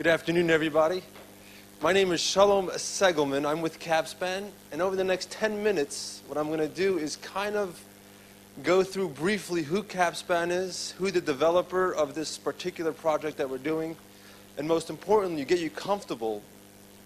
Good afternoon, everybody. My name is Shalom Segelman. I'm with Capspan, and over the next 10 minutes, what I'm going to do is kind of go through briefly who Capspan is, who the developer of this particular project that we're doing, and most importantly, get you comfortable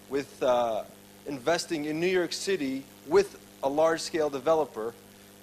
with uh, investing in New York City with a large-scale developer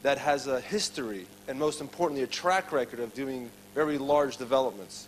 that has a history and most importantly a track record of doing very large developments.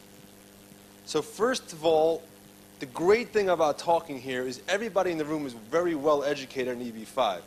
So first of all, the great thing about talking here is everybody in the room is very well educated on EB5.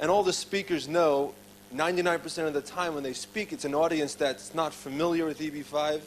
And all the speakers know 99% of the time when they speak, it's an audience that's not familiar with EB5.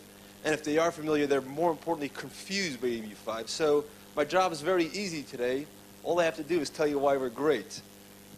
And if they are familiar, they're more importantly confused by EB5. So my job is very easy today. All I have to do is tell you why we're great.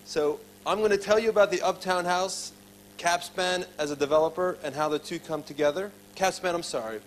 So I'm going to tell you about the Uptown House, Capspan as a developer, and how the two come together. Capspan, I'm sorry,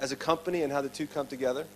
as a company and how the two come together.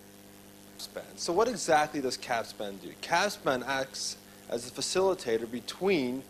So what exactly does Capspan do? Capspan acts as a facilitator between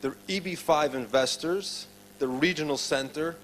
the EB5 investors, the regional center,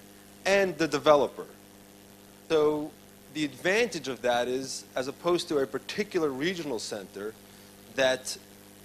and the developer. So the advantage of that is, as opposed to a particular regional center, that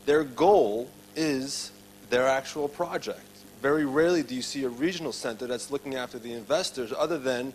their goal is their actual project. Very rarely do you see a regional center that's looking after the investors other than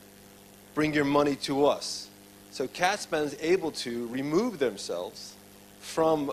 bring your money to us. So Capspan is able to remove themselves from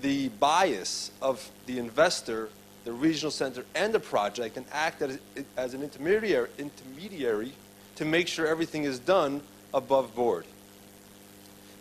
the bias of the investor, the regional center, and the project and act as, as an intermediary, intermediary to make sure everything is done above board.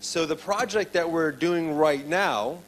So the project that we're doing right now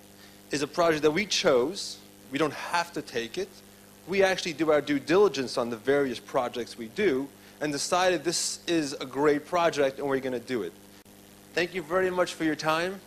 is a project that we chose. We don't have to take it. We actually do our due diligence on the various projects we do and decided this is a great project and we're going to do it. Thank you very much for your time.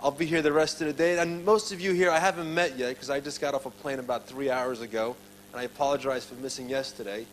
I'll be here the rest of the day. And most of you here I haven't met yet because I just got off a plane about three hours ago. And I apologize for missing yesterday.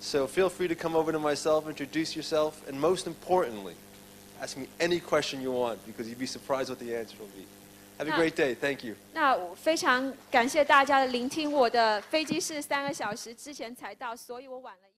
So feel free to come over to myself, introduce yourself, and most importantly, ask me any question you want because you'd be surprised what the answer will be. Have a great day. Thank you. 那我非常感谢大家的聆听。我的飞机是三个小时之前才到，所以我晚了。